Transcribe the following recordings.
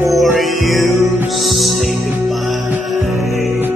before you say goodbye.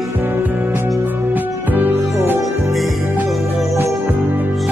Hold me close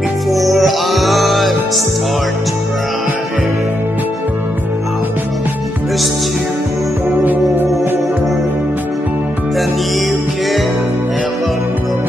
before I start to cry. I'll miss you more than you can ever know.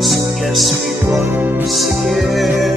So kiss me once again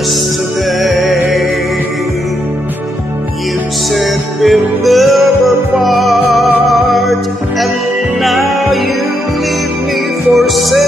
Yesterday, you said we'll never part, and now you leave me forsaken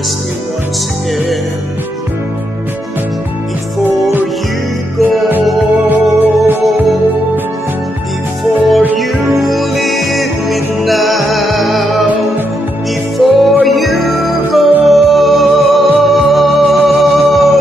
kiss me once again before you go. Before you leave me now. Before you go.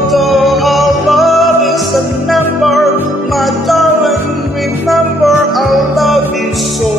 Though our love is a number, my darling, remember I love you so.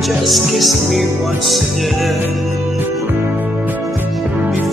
Just kiss me once again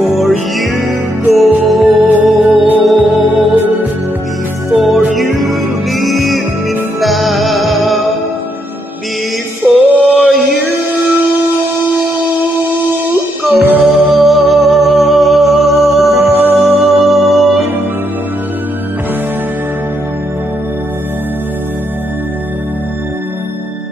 before you go.